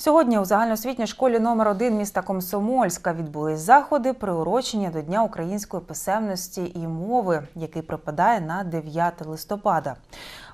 Сьогодні у загальноосвітній школі номер 1 міста Комсомольська відбулись заходи, приурочені до Дня української писемності і мови, який припадає на 9 листопада.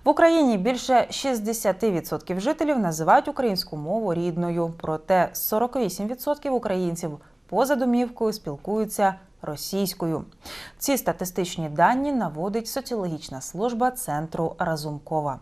В Україні більше 60% жителів називають українську мову рідною, проте 48% українців поза домівкою спілкуються російською. Ці статистичні дані наводить соціологічна служба центру Разумкова.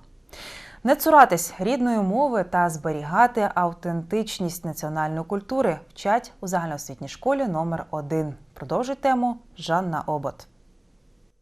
Не цуратись рідної мови та зберігати автентичність національної культури вчать у загальноосвітній школі номер 1 Продовжить тему Жанна Обот.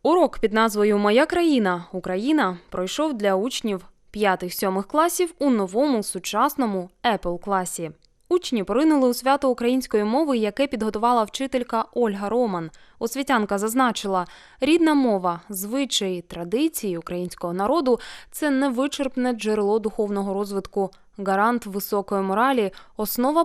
Урок під назвою Моя країна Україна пройшов для учнів 5-7 класів у новому сучасному Apple класі. Учні поринули у свято української мови, яке підготувала вчителька Ольга Роман. Освітянка зазначила, рідна мова, звичаї, традиції українського народу це невичерпне джерело духовного розвитку, гарант високої моралі, основа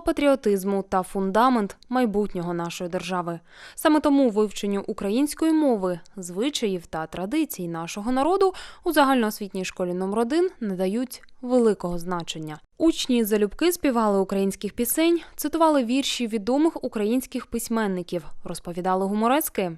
патріотизму та фундамент майбутнього нашої держави. Саме тому вивченню української мови, звичаїв та традицій нашого народу у загальноосвітній школі номер 1 надають великого значення. Учні залюбки співали українських пісень, цитували вірші відомих українських письменників, розповідали гуморецьки.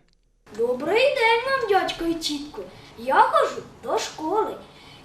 Добрий день вам, дядько і тітко. Я хожу до школи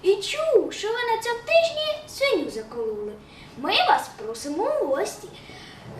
і чув, що ви на цьому тижні свиню закололи. Ми вас просимо у гості.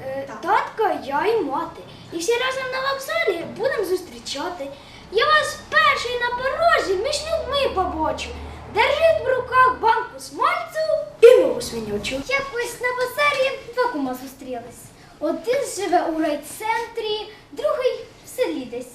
Е, татка, я і мати. І всі разом на вокзалі будемо зустрічати. Я вас перший на порозі між людьми побачу. Держіть в руках банку смальцю і мову свинючу. Якось на базарі два кума зустрілись. Один живе у райцентрі, другий в селі десь.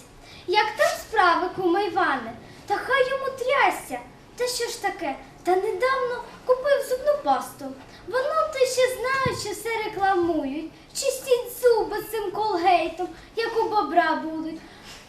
Як там справи, куме Іване? Та хай йому трясся. Та що ж таке? Та недавно купив зубну пасту. Воно то ще знають, що все рекламують. Чистіть зуби цим колгейтом, як у бобра будуть.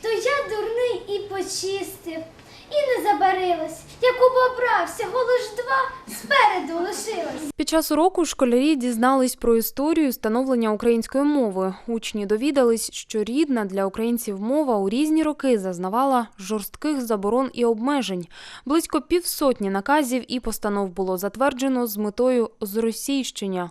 То я дурний і почистив. І не забарилась, як у бобра, всього лиш два спереду лишилось. Під час уроку школярі дізнались про історію становлення української мови. Учні довідались, що рідна для українців мова у різні роки зазнавала жорстких заборон і обмежень. Близько півсотні наказів і постанов було затверджено з метою зросійщення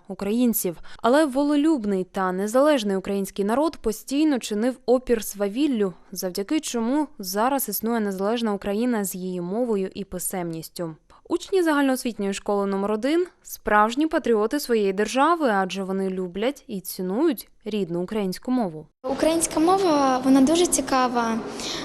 українців. Але волелюбний та незалежний український народ постійно чинив опір свавіллю, завдяки чому зараз існує незалежна Україна з її мовою і писемністю. Учні загальноосвітньої школи номер 1 справжні патріоти своєї держави, адже вони люблять і цінують рідну українську мову. Українська мова вона дуже цікава.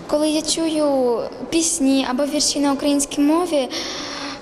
Коли я чую пісні або вірші на українській мові,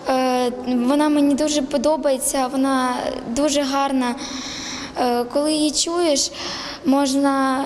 е, вона мені дуже подобається, вона дуже гарна. Е, Коли її чуєш, можна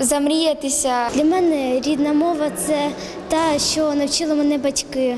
замріятися. Для мене рідна мова це та, що навчили мене батьки.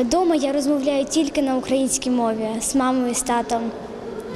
Вдома я розмовляю тільки на українській мові з мамою, з татом.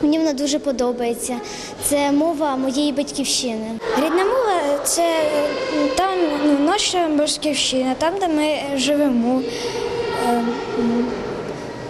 Мені вона дуже подобається. Це мова моєї батьківщини. Рідна мова це там ну, наша батьківщина, там, де ми живемо.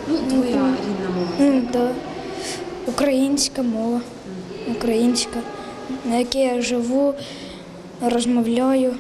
Твоя рідна мова? Українська мова. Українська, на якій я живу, розмовляю,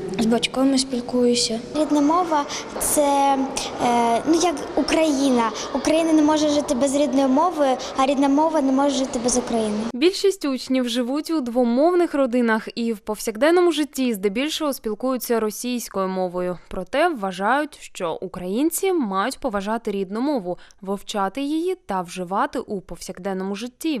з батьками спілкуюся. Рідна мова це е, ну як Україна. Україна не може жити без рідної мови, а рідна мова не може жити без України. Більшість учнів живуть у двомовних родинах і в повсякденному житті здебільшого спілкуються російською мовою. Проте вважають, що українці мають поважати рідну мову, вивчати її та вживати у повсякденному житті.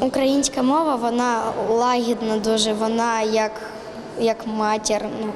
Українська мова вона лагідна дуже, вона як, як матір. Ну.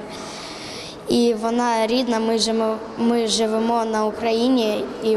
І вона рідна, ми живемо, ми живемо на Україні, і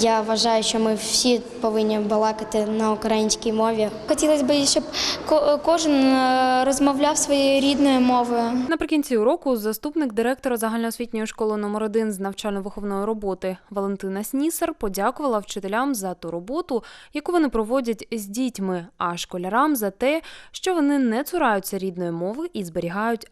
я вважаю, що ми всі повинні балакати на українській мові. Хотілося б, щоб ко- кожен е, розмовляв своєю рідною мовою. Наприкінці уроку заступник директора загальноосвітньої школи номер 1 з навчально-виховної роботи Валентина Снісар подякувала вчителям за ту роботу, яку вони проводять з дітьми, а школярам за те, що вони не цураються рідної мови і зберігають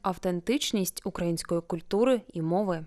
автентичність української культури і мови.